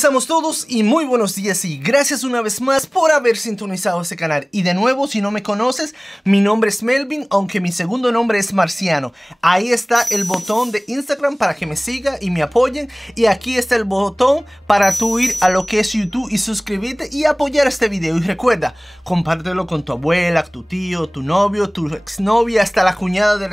estamos todos? Y muy buenos días y gracias una vez más por haber sintonizado este canal. Y de nuevo, si no me conoces, mi nombre es Melvin, aunque mi segundo nombre es Marciano. Ahí está el botón de Instagram para que me siga y me apoyen. Y aquí está el botón para tú ir a lo que es YouTube y suscribirte y apoyar este video. Y recuerda, compártelo con tu abuela, tu tío, tu novio, tu exnovia, hasta la cuñada del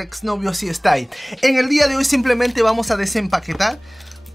exnovio si está ahí. En el día de hoy simplemente vamos a desempaquetar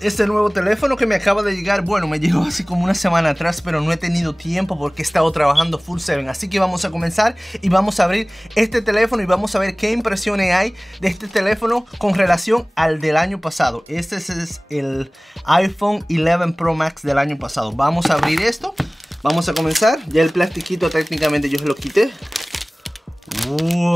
este nuevo teléfono que me acaba de llegar, bueno, me llegó así como una semana atrás, pero no he tenido tiempo porque he estado trabajando full 7. Así que vamos a comenzar y vamos a abrir este teléfono y vamos a ver qué impresiones hay de este teléfono con relación al del año pasado. Este es el iPhone 11 Pro Max del año pasado. Vamos a abrir esto. Vamos a comenzar. Ya el plastiquito técnicamente yo se lo quité.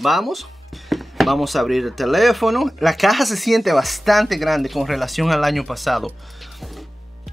Vamos. Vamos a abrir el teléfono. La caja se siente bastante grande con relación al año pasado.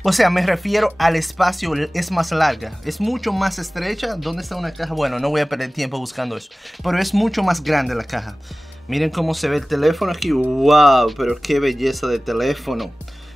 O sea, me refiero al espacio, es más larga, es mucho más estrecha. ¿Dónde está una caja? Bueno, no voy a perder tiempo buscando eso. Pero es mucho más grande la caja. Miren cómo se ve el teléfono aquí. ¡Wow! Pero qué belleza de teléfono.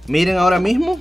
Miren ahora mismo.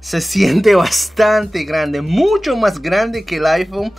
Se siente bastante grande. Mucho más grande que el iPhone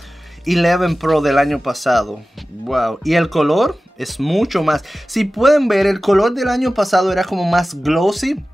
11 Pro del año pasado. Wow. Y el color es mucho más. Si pueden ver, el color del año pasado era como más glossy.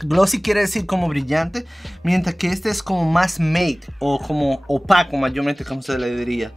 Glossy quiere decir como brillante, mientras que este es como más matte o como opaco mayormente como se le diría.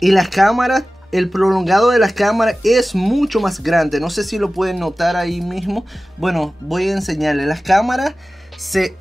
Y la cámara, el prolongado de la cámara es mucho más grande. No sé si lo pueden notar ahí mismo. Bueno, voy a enseñarles. Las cámaras se,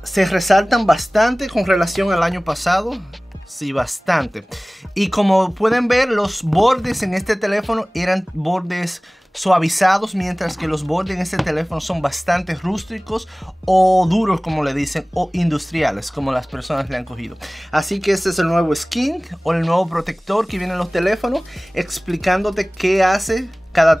se resaltan bastante con relación al año pasado. Sí, bastante. Y como pueden ver, los bordes en este teléfono eran bordes suavizados, mientras que los bordes en este teléfono son bastante rústicos o duros, como le dicen, o industriales, como las personas le han cogido. Así que este es el nuevo skin o el nuevo protector que viene en los teléfonos, explicándote qué hace cada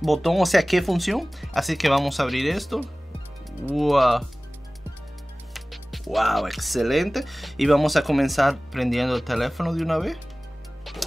botón, o sea, qué función. Así que vamos a abrir esto. Wow. Wow, excelente. Y vamos a comenzar prendiendo el teléfono de una vez.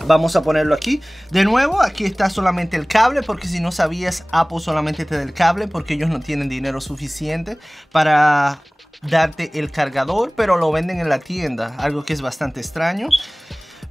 Vamos a ponerlo aquí. De nuevo, aquí está solamente el cable, porque si no sabías, Apple solamente te da el cable, porque ellos no tienen dinero suficiente para darte el cargador, pero lo venden en la tienda, algo que es bastante extraño.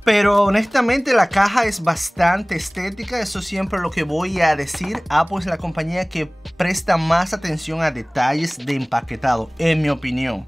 Pero honestamente la caja es bastante estética, eso siempre lo que voy a decir. Apple es la compañía que presta más atención a detalles de empaquetado, en mi opinión.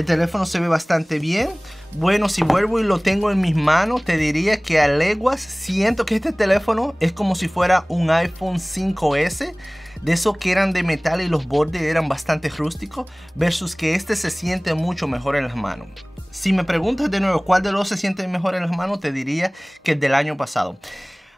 El teléfono se ve bastante bien. Bueno, si vuelvo y lo tengo en mis manos, te diría que a leguas siento que este teléfono es como si fuera un iPhone 5S. De esos que eran de metal y los bordes eran bastante rústicos. Versus que este se siente mucho mejor en las manos. Si me preguntas de nuevo cuál de los se siente mejor en las manos, te diría que el del año pasado.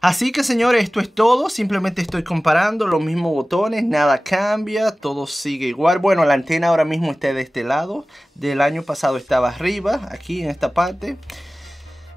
Así que señores, esto es todo. Simplemente estoy comparando los mismos botones. Nada cambia. Todo sigue igual. Bueno, la antena ahora mismo está de este lado. Del año pasado estaba arriba. Aquí en esta parte.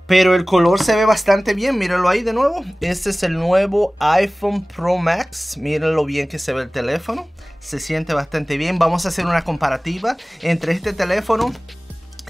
Pero el color se ve bastante bien. Mírenlo ahí de nuevo. Este es el nuevo iPhone Pro Max. Mírenlo bien que se ve el teléfono. Se siente bastante bien. Vamos a hacer una comparativa entre este teléfono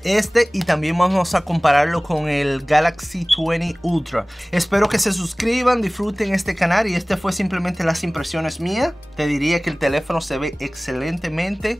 este y también vamos a compararlo con el Galaxy 20 Ultra. Espero que se suscriban, disfruten este canal y este fue simplemente las impresiones mías. Te diría que el teléfono se ve excelentemente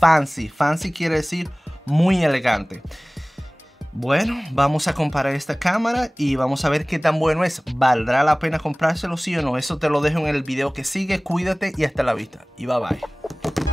fancy. Fancy quiere decir muy elegante. Bueno, vamos a comparar esta cámara y vamos a ver qué tan bueno es. ¿Valdrá la pena comprárselo sí o no? Eso te lo dejo en el video que sigue. Cuídate y hasta la vista. Y bye bye.